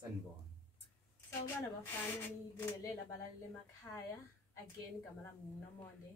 sanibona sawubona bafana ngibingelela abalaleli emakhaya again igama lami ngunomonde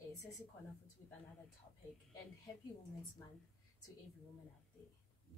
um sesikhona futhi with another topic and happy women's month to every woman out there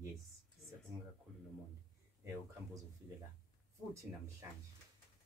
yes siyabonga kakhulu nomonde um eh, ukhambe uzofike la futhi namhlanje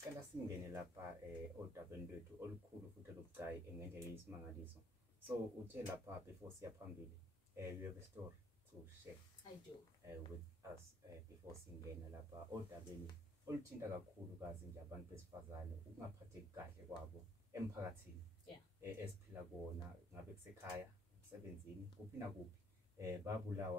cela singene lapha um eh, odabeni lwethu olukhulu futhi olubucayi ngendlela eyisimangaliso so uthe lapha before siya phambili um uyobe story to share uh, with us uh, before singena lapha odabeni oluthinta kakhulu kazi nje abantu besifazane ukungaphatheki kahle kwabo emphakathini yeah. uh, esiphila kuona ngabe kusekhaya emsebenzini kuphi nakuphi um uh, babulawa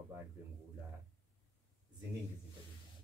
abantu bengula ziningi izinto ezidlala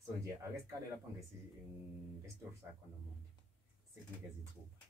so nje ake siqale lapha ngesitori sakho nomonde sikunikeza ithupha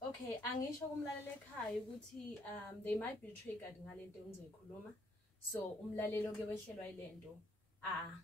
okay angisho kumlalela ekhaya ukuthi um they might be triggered ngale nto engizoyikhuluma so umlalelo ke wehlelwa ile nto ah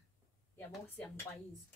yabo siyamqwayiza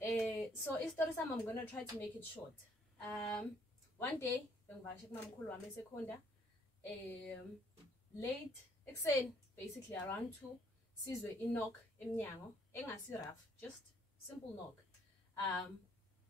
eh so isitori sami i'm going to try to make it short um one day bengivashe kumamkhulu wami esekhonda um late ekuseni basically around two sizwe inok emnyango engasi rough just simple knock um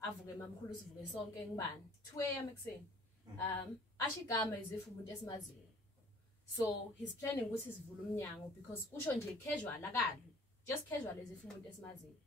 avuke mamkhulu sivuke sonke ngibani two am ekuseni mm. um asho igama as if umuntu esimazini so his planning ukuthi sivule umnyango because usho nje casual akali just casual as if umuntu esimazini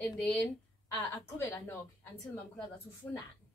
and then aqhubeka nokhe until mamkhulu azathi ufunani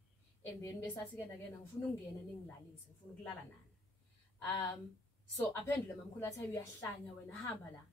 and then besathikenakena ngifuna ukungena ningilalise ngifuna ukulala nani um so aphendule mamkhulu athi uyahlanya wena ahamba la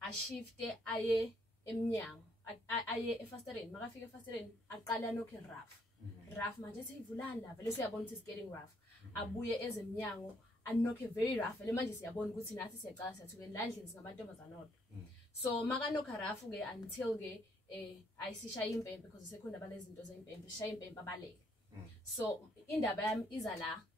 ashifte aye emnyango aye efasterini makafika efasterini aqala nokhe rough mhm. rough manje ethi yivulani lava lesi uyabona ukuthi is getting rough mhm. abuye ezemnyango mm -hmm anokhe very rough le manje siyabona ukuthi nathi siyacala siyathi ke landleni singamantombazane odwa mm. so makanokha rough-ke until-ke um eh, ayi sishaye impempe because sekhona abale zinto zempempe sishaye impempe abaleke mm. so indaba yami iza la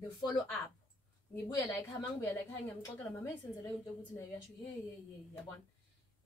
the follow up ngibuye la ekhaya uma ngibuye la ekhaya ngiyamxokela mama eyisenzeleyo into yokuthi nayo yasho ye ye ye yabona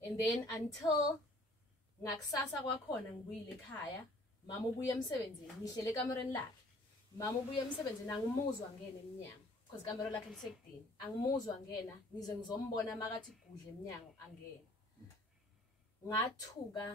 and then until ngakusasa kwakhona ngibuyile ekhaya mama ubuye emsebenzini ngihlele ekamereni lakhe mama ubuye emsebenzini angimuzwa ngene emnyama cause lakhe lisekudini angimuzwa ngena ngize ngizombona makathi eminyango angena ngathuka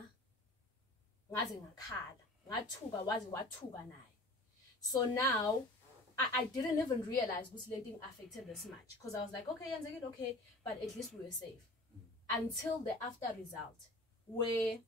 ngaze ngakhala ngathuka waze wathuka naye so now I, I didn't even realize ukuthi lento affected this much because I was like okay yenzekile okay but at least we were safe until the after result where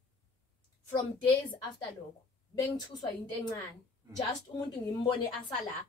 from days after lokho bengithuswa into encane mm. just umuntu ngimbone asala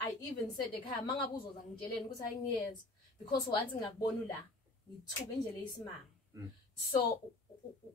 i even said ekhaya mangabe uzoza ngitsheleni ukuthi ayingiyenza because once ngakubona Bonula, ngithuke nje leyisimanga mm. so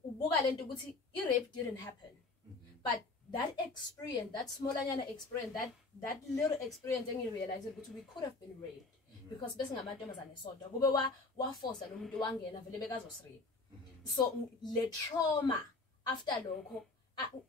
ubuka lento ukuthi i-rape didn't happen mm-hmm. but that experience that smallanyana experience that that little experience it, but we could have been raped mm -hmm. because besingamantombazane sodwa kube wafosa wa lo muntu wangena vele na mm -hmm. so the trauma after lokho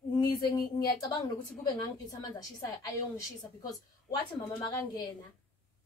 ngize ngiyacabanga nokuthi kube ngangiphethe amanzi ashisayo ayongishisa because wathi mama makangena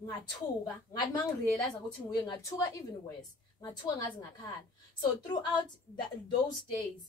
ngathuka ngathi mangirealiza ukuthi nguye ngathuka even worse ngathuka ngazi ngakhala so throughout those days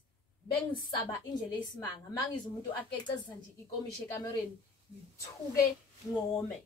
bengisaba indlela eyisimanga ma ngize umuntu akecezisa nje ikomishi ekamereni ngithuke ngome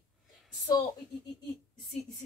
so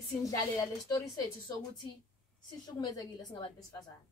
sindlalela le story sethu sokuthi sihlukumezekile singabantu besifazane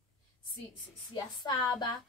siyasaba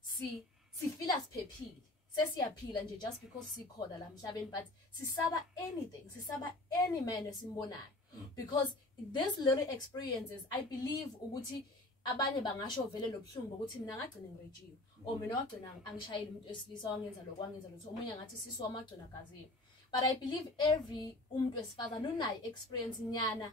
si, si, si, si, si, si, si, si, si sifila siphephile sesiyaphila nje just because sikhona la mhlabeni but sisaba anything sisaba any man esimbonayo mm. because this little experiences i believe ukuthi abanye bangasho vele lobuhlungu bokuthi mina ngagcina ngirejiwe or mm. mina wagcina angishayeli umuntu wesilisa wangenza lokhu wangenza lokuthi omunye angathi sisi wamagcina gazini but i believe every umuntu wesifazane unayo i-experience nyana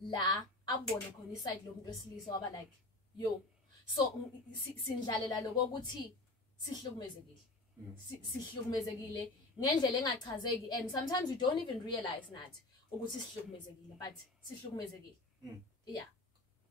la akubone khona isayide lomuntu wesilisa waba like yo so sindlalela lokokuthi sihlukumezekile mm. sihlukumezekile ngendlela engachazeki and sometimes you don't even realize nathi ukuthi sihlukumezekile but sihlukumezekile mm. yeah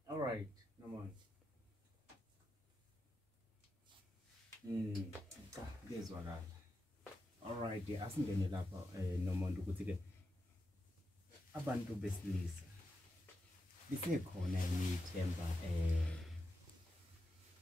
all right noma Mm, cha ngezwakala. All right, asingene lapha eh nomuntu ukuthi ke abantu besilisa lisekhona imithemba eh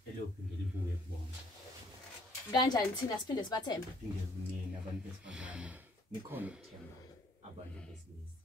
elokhu ngelibuye kubona kanjani thina siphinde sibathembe ingekuningi abantu besifazane nikhona ukuthemba abantu besilisa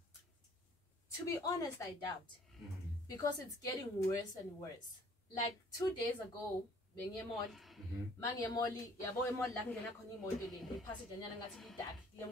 to be honest i doubt mm -hmm. because it's getting worse and worse like 2 days ago bengiyemall mm-hmm. mangiyemall yabo emall la kungena khona imoto le iphassenger nyana ngathi lidark le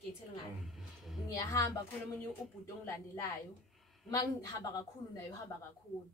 gate elingani oh, ngiyahamba khona omunye ubhuti ongilandelayo mangihamba kakhulu nayo uhamba kakhulu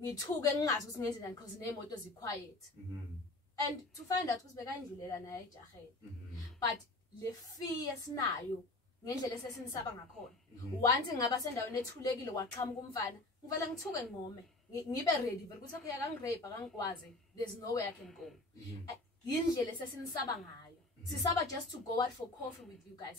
ngithuke ngingazi ukuthi ngenzeni because nemoto ziquiet mm -hmm. and to find out ukuthi bekayindlulela naye ejahele mhm. but le fear sinayo ngendlela esesinisaba ngakhona mhm. once ngaba sendaweni ethulekile waqhamuka umfana ngivele ngithuke ngome ngibe ready vele ukuthi okay akangirabe akangikwazi there's no way i can go mhm. yindlela esesinisaba ngayo sisaba just to go out for coffee with you guys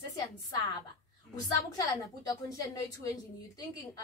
sesiyanisaba usaba ukuhlala nabhuti wakho enhleni noyithiwa endlini you thinking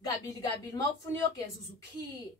gabili ah, gabili uma ufuna uyogeza uzukhiye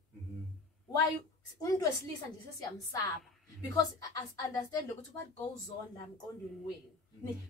why umuntu wesilisa nje sesiyamsaba because asunderstande ukuthi what goes on la mqondweni wenu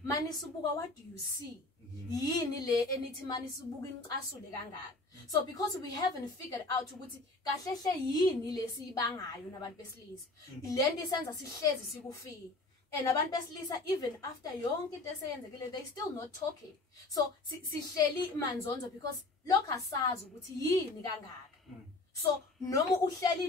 manisibuka what do you see mhm. yini le enithi manisibuka inicasule kangaka so because we haven't figured out ukuthi kahlehle yini le siyibangayo nabantu besilisa mhm. le nto isenza sihlezi sikufike and abantu besilisa even after yonke into eseyenzekile they still not talking so sihleli manzonzo because lokho asazi ukuthi yini kangaka mm. so noma uhleli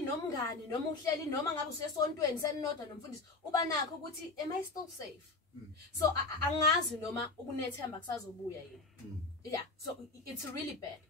nomngane noma uhleli noma ngabe usesontweni seninoda nomfundisi uba nakho ukuthi am i still safe mm. so angazi noma ukunethemba kusazobuya yini mm. yeah so it's really bad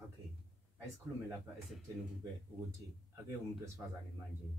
okay ayisikhulume lapha esekutheni ukube ukuthi ake umuntu wesifazane manje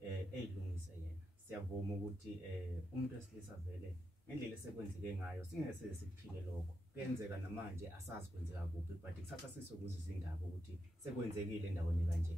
eh eyilungise yena siyavuma ukuthi eh umuntu wesilisa vele ngendlela sekwenzeke ngayo singeke siphile lokho kuyenzeka namanje asazi kwenzeka kuphi but kusasa sizokuzwa izindaba ukuthi sekwenzekile endaweni kanje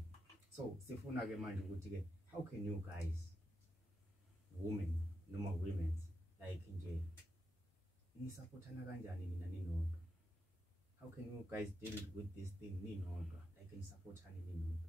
so sifuna ke manje ukuthi ke how can you guys women noma women like nje nisupportana kanjani mina ninodwa how can you guys deal with this thing ninodwa like nisupportane ninodwa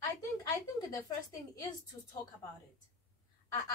I think I think the first thing is to talk about it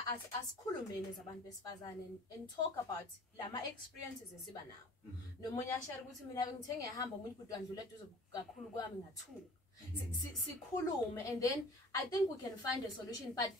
as asikhulumeni zabantu besifazane and talk about lama experiences esiba nawo mhm. nomunye ashare ukuthi mina ngithe ngiyahamba umuntu kodwa andlule eduze kakhulu kwami ngathuka mhm. sikhulume and then i think we can find a solution but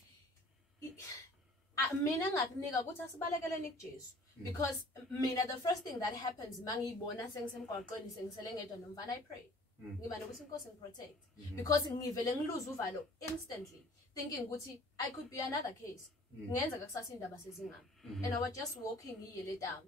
I mina ngakunika ukuthi asibalekeleni kujesu mhm. because mina the first thing that happens mangiyibona sengisemgwaqweni sengisele ngedwa nomfana i pray Mm. ngiba nokuthi inkosi ngiprotect mm-hmm. because ngivele ngiluze uvalo instantly thinking ukuthi i could be another case mm. ngenza kakusasa indaba sezingami mm-hmm. and i was just walking iyele down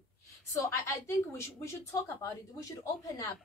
so i, I think we, sh we should talk about it we should open up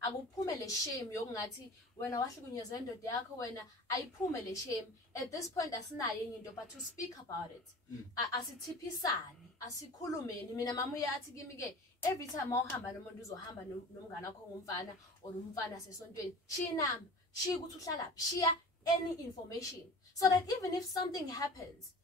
akuphume le shame yokungathi wena wahlukunyeza indoda yakho wena ayiphume le shame at this point asinayo enye into but to speak about it mm. asithiphisani asikhulumeni mina mama uyathi kimi-ke every time ma uhamba nomuntu uzohamba nomngane wakho ngumfana or umfana asesontweni shiya inamba shiya ukuthi uhlalaphi shiya any information so that even if something happens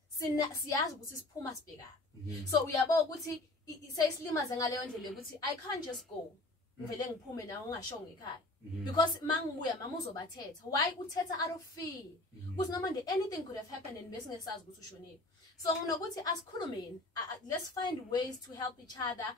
siyazi ukuthi siphuma sibhekayo mm-hmm. so uyabo ukuthi He ngaleyo ndlela i can't just go mm. ngivele ngiphume nawo ngashonga ekhaya mm-hmm. because mangibuya mama uzobathetha why uthetha out of fear ukuthi mm-hmm. noma nje anything could have happened and besingesazi ukuthi ushonile so nginokuthi asikhulumeni let's find ways to help each other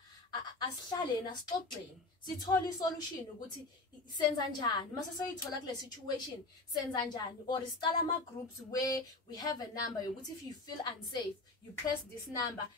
asihlaleni asixoxeni sithole isolution ukuthi senza njani mase soyithola kule situation senza njani or siqala ama groups where we have a number yokuthi if you feel unsafe you press this number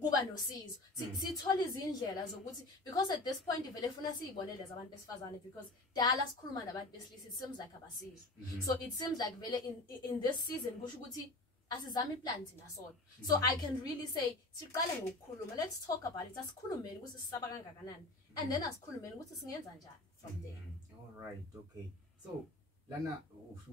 kuba nosizo mm. sithole izindlela zokuthi because at this point vele funa siyibonele zabantu besifazane because dala sikhuluma nabantu besilisa it seems like abasizwe mm-hmm. so it seems like vele in, in this season kusho ukuthi asizame iplan thina sona so i can really say siqale ngokukhuluma let's talk about it asikhulumeni ukuthi sisaba kangakanani and then asikhulumeni ukuthi singenza njani from there mm-hmm. all right okay so lana usho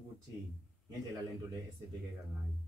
ukuthi ngendlela lento le esebekeka ngayo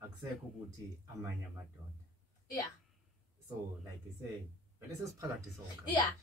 akusekho ukuthi amanye amadoda yeah so like ise vele sesiphakathi soya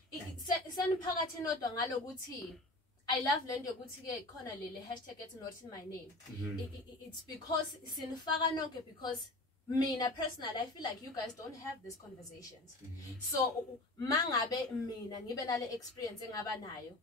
seniphakathi nodwa ngalokuthi i love le nto yokuthi-ke khona leli hashtag ethi not in my name mm-hmm. it's because sinifaka nonke because mina personally i feel like you guys don't have these conversations mm-hmm. so ma ngabe mina ngibe nale experience engaba nayo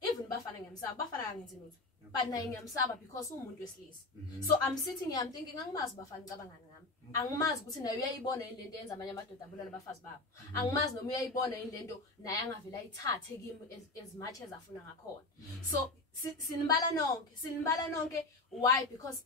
even bafana ngiyamsaba bafana kangenzi lutho but naye ngiyamsaba because uwumuntu wesilisa mm-hmm. so i'm sitting here i'm thinking angimazi bafana cabangani angimazi ukuthi naye uyayibona yini lento yenza amanye amadoda abulala abafazi babo angimazi noma uyayibona yini lento naye angavele ayithathe kimi ezimatshi ezafuna ngakhona so sinibala nonke sinibala nonke why because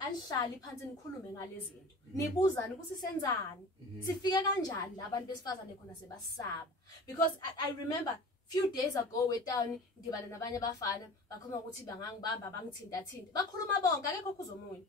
anihlali phansi nikhulume ngale zinto nibuzani ukuthi senzani mhm. sifike kanjani la bantu besifazane khona sebasisaba because i remember few days ago wetown ngidibana nabanye abafana bakhuluma ukuthi bangangibamba bangithintathinte bakhuluma bonke akekho kuze omunye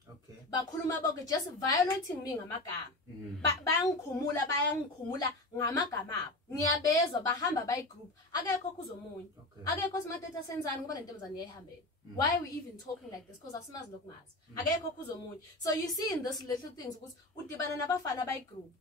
bakhuluma bonke just violating me ngamagama mm. bayangikhumula bayangikhumula ngamagama abo ngiyabezwa bahamba bayigroup akekho kuze omunye akekho simatetha senzane ngoba nentombazane yayihambele mm. why we even talking like this because asimazi lokungazi mm. akekho kuze omunye so you see in this little things ukuthi udibana nabafana bayigroup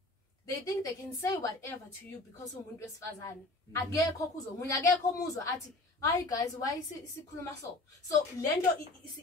they think they can say whatever to you because umuntu wesifazane mm -hmm. akekho kuzomunye akekho omuzwa athi hayi guys why is it so so Lendo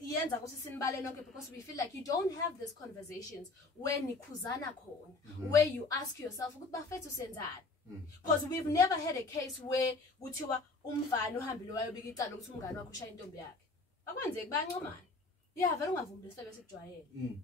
iyenza ukuthi sinibale nonke because we feel like you don't have these conversations where nikhuzana khona mm where you ask yourself "What ukuthi bafethu senzani because mm-hmm. we've never had a case where kuthiwa no uhambile wayobika icala ukuthi umngane I want to yakhe akwenzeki man. yeah vele ungavumi lesifabe sikujwayele mm-hmm.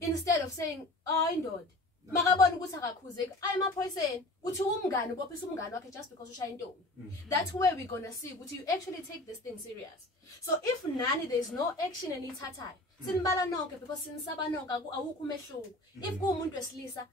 instead of saying oh indoda makabona ukuthi akakhuzeki aye emaphoyiseni kuthiwa umngane ubophisa umngane wakhe just because ushaya intombi mm-hmm. that's where we gonna see ukuthi you actually take this thing serious so if nani there's no action eniyithathayo mm. sinibala nonke because sinisaba nonke awukho umehluko mm-hmm. if kuwumuntu wesilisa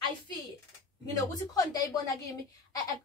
i fear nginokuthi mm-hmm. khona into ayibona kimi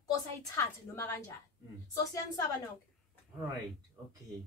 kose ayithathe noma kanjani mm. so siyanisaba nonke right okay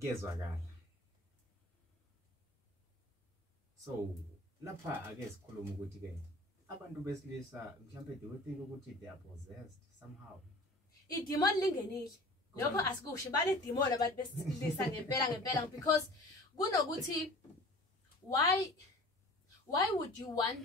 kezwakala so lapha ake sikhuluma ukuthi ke abantu besilisa mhlawumbe do you think ukuthi they are possessed somehow idemon lingenile lokho asikushi baledemon abantu besilisa ngempela ngempela because kunokuthi why why would you want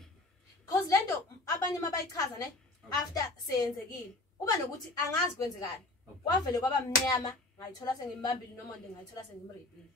because le nto abanye uma bayichaza ne after seyenzekile kuba nokuthi angazi kwenzekayo kwavele kwaba mnyama ngayithola sengimbambili nomonde ngayithola sengimrebile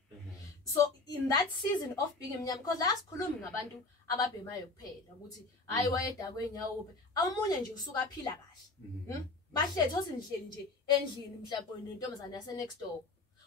so in that season of being emnyama because la sikhulumi ngabantu ababhemayo kuphela ukuthi hhayi mm. wayedakwenyawuphe omunye nje usuke aphila kahle mm-hmm. hmm? bahlethi osindihleli nje endlini mhlawumpe nentombazane yase-next door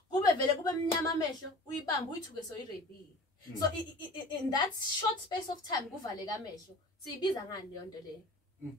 kube vele kube mnyama amehlo uyibambe uyithuke soyirebile mm. so in that short space of time kuvaleka amehlo siyibiza ngani leyo nto leyo mm.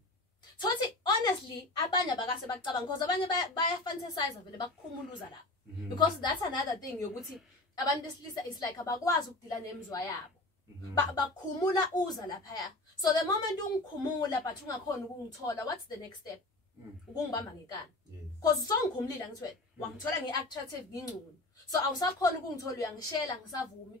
thokuthi honestly abanye abakase bacabanga because abanye bayafantasize vele bakukhumuluza lapo mm-hmm. because that's another thing yokuthi know, abantu besilisa is like abakwazi ukudila nemizwa yabo mhm. bakhumula uza laphaya so the moment ungikhumula but ungakhona ukungithola what's the next step mm. ukungibamba ngekani because songikhumulile ngithi wena mm. wangithola ngi-attractive ngingcuni so awusakhona ukungithola uyangishela ngisavumi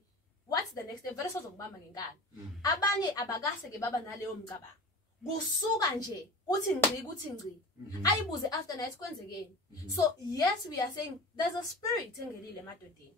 what's the next step vele sozongibamba ngenkani mm. abanye abakase-ke baba naleyo mcabango kusuka nje uthi ngci kuthi ngci mhm. ayibuze after night kwenzekeni mhm. so yes we are saying there's a spirit engenile emadodeni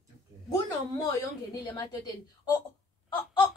kunomoya ongenile emadodeni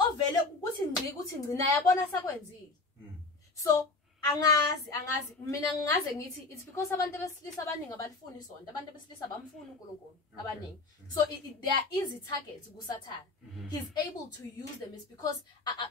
ovele kuthi ngci kuthi ngci naye abona sakwenzile mm. so angazi angazi mina ngingaze ngithi it's because abantu besilisa abaningi abalifuni isonto abantu besilisa bamfuni unkulunkulu abaningi so they are easy targets kusathana mm-hmm. he's able to use them is because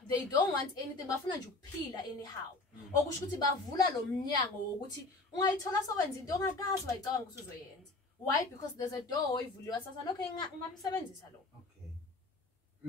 they don't want anything bafuna nje ukuphila anyhow mm-hmm. okusho ukuthi bavula lo mnyango wokuthi ungayithola sowenza into ongakazi bayicabanga ukuthi uzoyenza why because there's a door oyivuliwa sasana okay ngamsebenzisa lo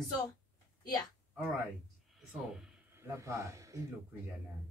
so yeah all right so lapha ilokhu iyanani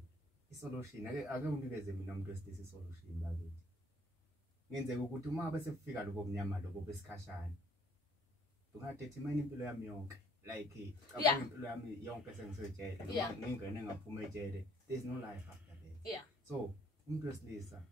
isolution ake ake unikeze mina umuntu wesitisi isolution bakithi ngenzeka ukuthi uma bese kufika lokho mnyama lokho besikhashana ungadethi mina impilo yami yonke like kapho yeah. impilo yami yonke sengisejele noma yeah. ngingene ngaphuma ejele there's no life after that yeah. so umuntu wesilisa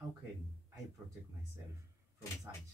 how can i protect myself from such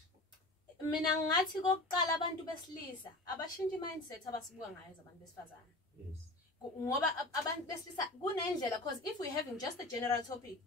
mina ngathi kokuqala abantu besilisa abashintshe imindset abasibuka ngayo zabantu besifazana yes ngoba abantu besilisa kunendlela because if we having just a general topic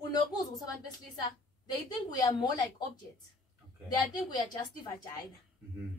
unobuza ukuthi abantu besilisa they think we are more like objects okay. they think we are just ivagina mm -hmm.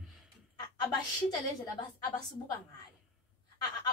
abashintsha le ndlela abasibuka ngayo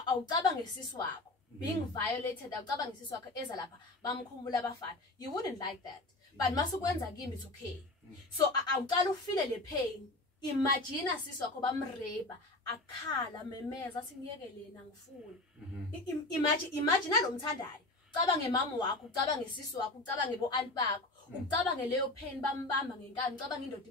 awucaba ngesisi wakho being mm-hmm. violated awucaba ngesisi wakho eza lapha bamkhumbula abafana you wouldn't like that but mase ukwenza kimi it's okay mm-hmm. so awucala ufile le pain imagina sisi wakho bamrabe akhala amemeza athi ngiyekeleni angifuni mhm. imajine alomthandayo ucabange mama wakho ucabange sisi wakho ucabange bo-anti bakho mhm. ucabange leyo pheni bambamba ngenkani ucabange indoda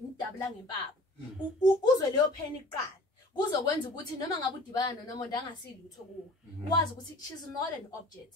imdabula ngempapa mhm. uzwe leyo pheni kuqala kuzokwenza ukuthi noma ngabe udibana nonomonto angasilutho kuwo wazi ukuthi she's not an object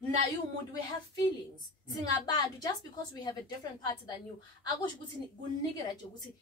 naye umuntu we have feelings mm. singabantu just because we have a different party than you akusho ukuthi kuninike right mm. ukuthi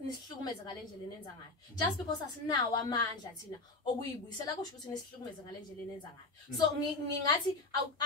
nisihlukumeze ngale ndlela enenza ngayo just because asinawo amandla thina okuyibuyisela kusho ukuthi nisihlukumeze ngale ndlela enenza ngayo so ngingathi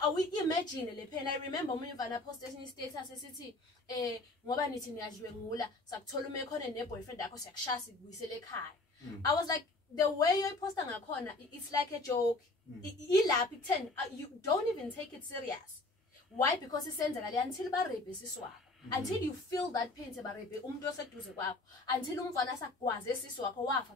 awuyi-imagine le phela i remember omunye umvana post esinye istatus esithi um ngoba nithi niyadliwe ngula sakuthola uma ekhona ne-boyfriend yakho siyakushaya sikubuyisele ekhaya mm. i was like the way you post on a corner, it's like a joke hmm. ilapho ikutheni uh, you don't even take it serious why because isenzeka le until barebhesisi wakho hmm. until you feel that pain sebarebe umuntu oseduze kwakho until umfana sakugwaze esisi wakho wafa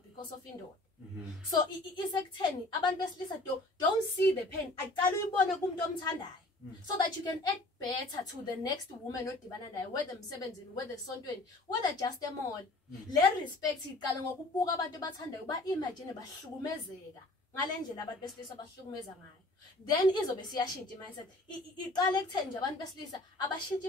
because of indoda hmm. so isekutheni abantu besilisa don't see the pain acala uyibone kumuntu omthandayo so that you can add better to the next woman odibana nayo whether emsebenzini whether esontweni whether just emall mm. le respect iqale ngokubuka abantu abathandayo uba imajini bahlukumezeka ngale ndlela abantu besilisa bahlukumeza ngayo then izobe siyashintsha imindset iqale ekutheni nje abantu besilisa abashintshe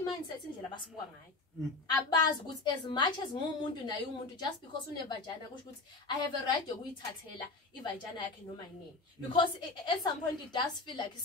imindset indlela abasibuka ngayo Mm. abazi ukuthi as much as ngiwumuntu naye umuntu just because unevajana kusho ukuthi i have a right yokuyithathela ivajana yakhe noma yinini mm. because at some point it does feel like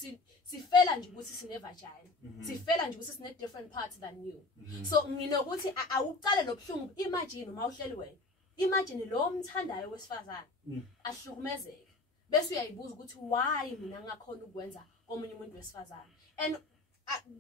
sifela nje ukuthi sinevajana mm-hmm. sifela nje ukuthi sine-different parts than you mm-hmm. so nginokuthi awucale nobuhlungu imajini uma uhleli wena imajini lowo mthandayo wesifazane mm. ahlukumezeke bese uyayibuza ukuthi why mina ngingakhona ukwenza komunye umuntu wesifazane and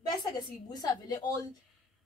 bese-ke siyibuyisa vele all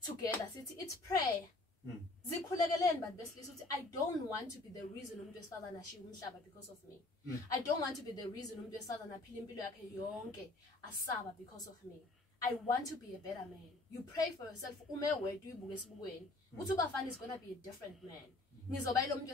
together sithi it's prayer hmm. zikhulekeleni bantu besilisa ukuthi i don't want to be the reason umuntu wesifazane ashiye umhlaba because of me hmm. i don't want to be the reason umuntu wesifazane aphile impilo yakhe yonke asaba because of me i want to be a better man you pray for yourself ume wedwa uyibuke esibukweni ukuthi hmm. ubafana is gonna be a different man ngizoba yilo muntu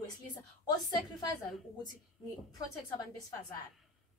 wesilisa osacrificayo ukuthi ngi-protect abantu besifazane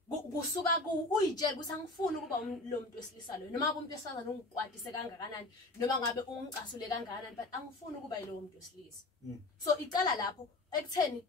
kusuka uyitshela ukuthi angifuni ukuba um-, lo muntu wesilisa loyo noma kumuntu wesifazane ungikwatise kangakanani noma ngabe ungicasule kangakanani but angifuni ukuba yilowo muntu wesilisa hmm. so icala lapho ekutheni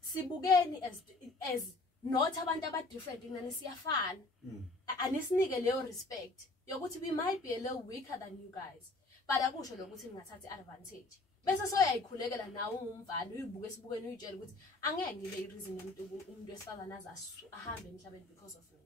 sibukeni as as not abantu abadifferent kunani siyafana hmm. anisinike leyo respect yokuthi we might be a little weaker than you guys but akusho lokuthi ningathathi advantage bese soyayikhulekela nawe ungumvali uyibuke esibukeni uyitshele ukuthi angeke ngibe i-reason yomntu umuntu wesifazane aze ahambe emhlabeni because of me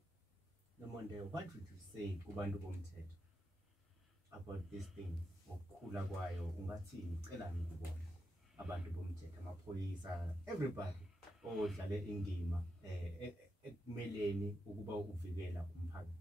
nomondeo what would you say kubantu bomthetho about this thing ngokukhula kwayo ungathini ucelani kubona abantu bomthetho amaphoyisa everybody odlale indima um ekumeleni ukuba ukuvikela umphakathi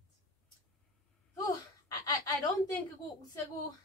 i don't think seku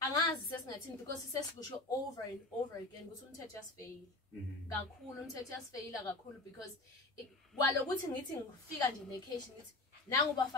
angazi sesingathini because sesikusho over and over again ukuthi umthetho yasifeyila mm-hmm. kakhulu umthetho yasifeyila kakhulu because while kwalokuthi ngithi ngifika nje necation ngithi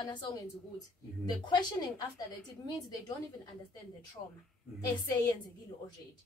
a song into good. the questioning after that it means they don't even understand the trauma mm-hmm. eseyenzekile already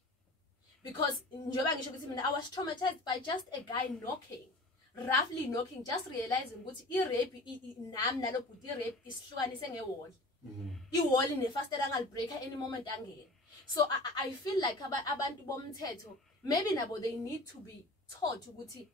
because njengoba ngisho ukuthi i was traumatized by just a guy knocking roughly knocking just realizing He He raped. ukuthi i-rape He nalo bhuti i-rape isihlukanise wall. Mm-hmm. iholi nefastela angalibreak-a any moment angena so I, i feel like abantu bomthetho maybe nabo they need to be taught ukuthi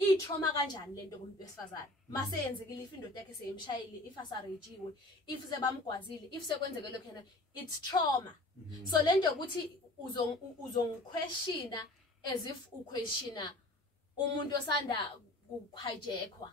iy'trauma kanjani le nto kumntu wesifazane ma mm-hmm. seyenzekile if indoda yakhe seyemshayeli if asarejiwe if sebamgwazile if sekwenzeke lokho yena it's trauma mm-hmm. so le nto yokuthi uzongiqueshina as if uqueshina umuntu osanda kuhijekhwa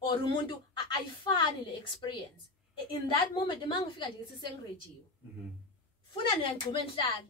or umuntu ayifani le-experience in that moment uma ngifika nje ngithi sengirejiwe mm-hmm. funa nina ngigcume enhlala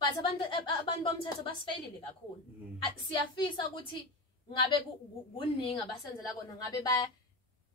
but abantu abantu bomthetho basifeyilile kakhulu mm-hmm. siyafisa ukuthi ngabe kuningi abasenzela kona ngabe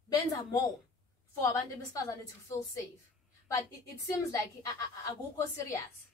benza more for abantu besifazane to feel safe but it, seems like akukho serious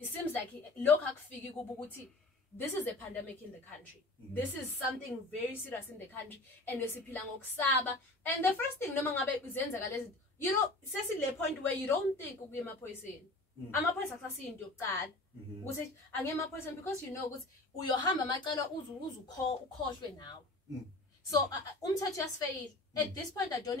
it seems like lokho akufiki kuba ukuthi this is a pandemic in the country mm this is something very serious in the country and besiphila ngokusaba and the first thing noma ngabe zenzeka a you know sesile point where you don't think ukuya emaphoyiseni mm. amaphoyisa akusasiyo into yokuqala mm-hmm. ukuthi angeke emaphoyiseni because you know ukuthi uyohamba amacala uze uze ukhohlwe nawe mm. so umthetho yasifeyile at this point i don't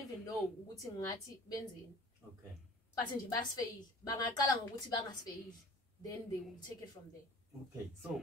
even know ukuthi ngathi benzeni okay but nje basifeyile bangaqala ngokuthi bangasifeyile then they will take it from there okay so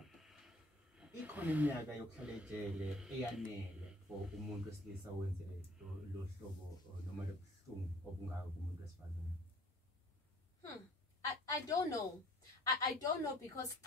ikhona iminyaka yokuhlala ejele eyanele for umuntu osilisa wenze lo hlobo noma lo kubuhlungu obungako kumuntu wesifazane hmm. I, i don't know i, I don't know because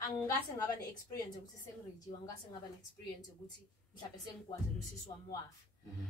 angingase ngaba ne-experience yokuthi sengirejiwe angingase ngaba ne-experience yokuthi mhlampe sengigwazela usisi wami wafa mhm.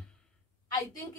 i think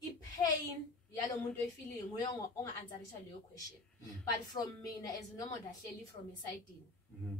i-pain yalo muntu oyifilile nguye onga-ansarisha leyo question mhm. but from mina as nomod ahleli from esayidini mhm.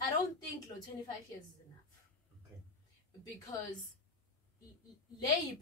i don't think lo 25 years is enough okay. because le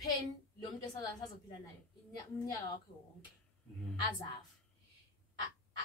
lo muntu esazophila nayo umnyaka wakhe wonke mhm. azafa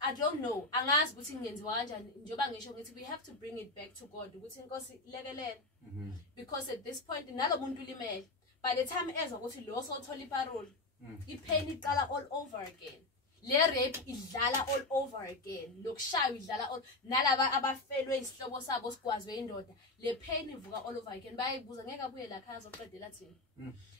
I don't know angazi ukuthi kungenziwa kanjani njengoba ngisho ngithi we have to bring it back to God ukuthi inkosi lekelela mhm. because at this point nalo muntu limele by the time ezwa ukuthi lo sothola iparole mm. ipain iqala all over again le rap idlala all over again lokushaywa idlala nalaba abafelwe isihlobo sabo sigwazwe indoda le pain ivuka all over again bayayibuza ngeke abuye lakhaya azoqedela thina mm.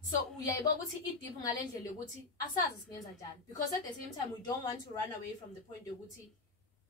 so uyayibona ukuthi i-deep ngale ndlela yokuthi asazi singenza njani because at the same time we don't want to run away from the point yokuthi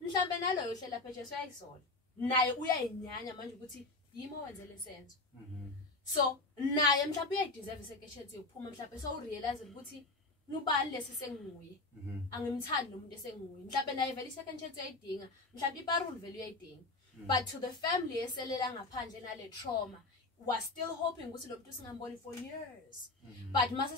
mhlawumbe naloyo hlela phesha soyayisola naye uyayinyanya manje ukuthi yimi owenzele senzo mm-hmm. so naye mhlawumbe uyayideserve isekeshensi yokuphuma mhlawumbe sowurealize ukuthi so, nubani lesisenguye mhm. angimthandi nomuntu esenguye mhlawumbe naye vele i-second chance uyayidinga mhlawumbe iparule vele uyayidinga mhm. but to the family eselela ngaphandle nale trauma was still hoping ukuthi lo muntu singamboni for years mhm. but mase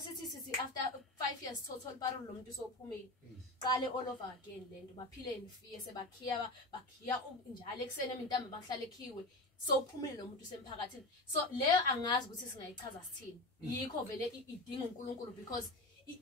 sithi sithi after five years total iparule lo muntu sophumile qale all over again le nto baphile nifiye sebakhiya bakhiya um, njalo ekuseni emintambe bahlale ekhiwe sophumile lo muntu usemphakathini so leyo angazi ukuthi singayichaza sithini yikho vele idinga unkulunkulu because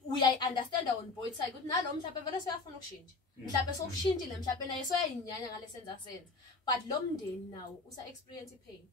uyayi-understanda on both side ukuthi nalo mhlawumbe vele seyafuna ukushintsha mm. mhlawumbe sokushintshile mhlawumbe naye soyayinyanya ngale senza senza but lo mndeni nawo usa-experience ipain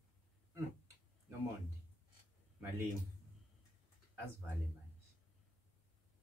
mm. nomonde malimi azivale manje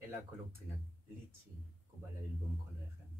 elakho lokugcina lithini kubalaleli bomkholo FM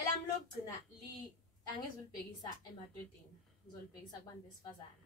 elami lokugcina li angizulibhekisa emadodeni ngizolibhekisa kubantu besifazana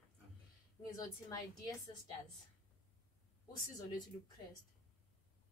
ngizothi my dear sisters usizo lwethu lubuKristu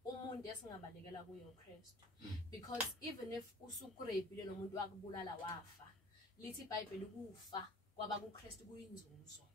umuntu esingabalekela kuye uKristu mm. because even if usukurebile lo muntu wakubulala wafa lithi iBhayibheli kufa kwaba kuKristu kuyinzuzo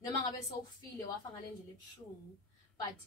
noma ngabe sewufile wafa ngalendlela ebhlungu but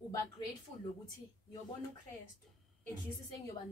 uba grateful lokuthi ngiyobona uKristu at mm. least sengiyoba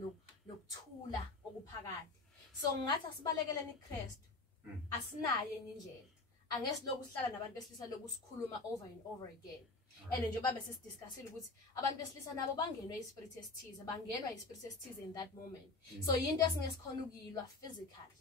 nokuthula okuphakade so ngathi asibalekeleni uKristu mm. asinaye indlela angesiloku sihlala nabantu besilisa lokusikhuluma over and over again and njengoba bese sidiscussile ukuthi abantu besilisa nabo bangenwe ispirit esithize bangenwa ispirit esithize in that moment mm. so yinto esingeke sikhona ukuyilwa physically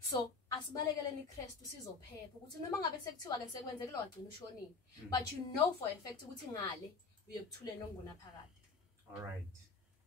so asibalekeleni iKristu sizophepha ukuthi noma ngabe sekuthiwa ke sekwenzekile wagcina ushonile mm. but you know for effect ukuthi ngale uyokuthulela okungona phakade all right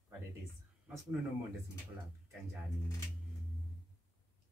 valelisa masifuna nomonde simtholaphi kanjani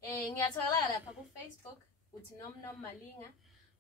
eh ngiyatholakala lapha ku Facebook uthi nomnom malinga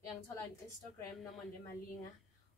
uyangithola ku Instagram nomonde malinga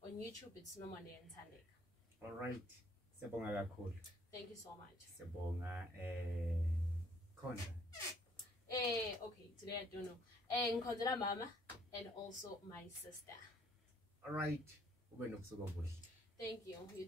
On YouTube, it's normally Ntandeka. All right. Siyabonga kakhulu. Thank you so much. Siyabonga eh Khonza. Eh okay, today I don't know. Eh ngikhonzela mama and also my sister. All right. Ube nobusuku obuhle. Thank you. You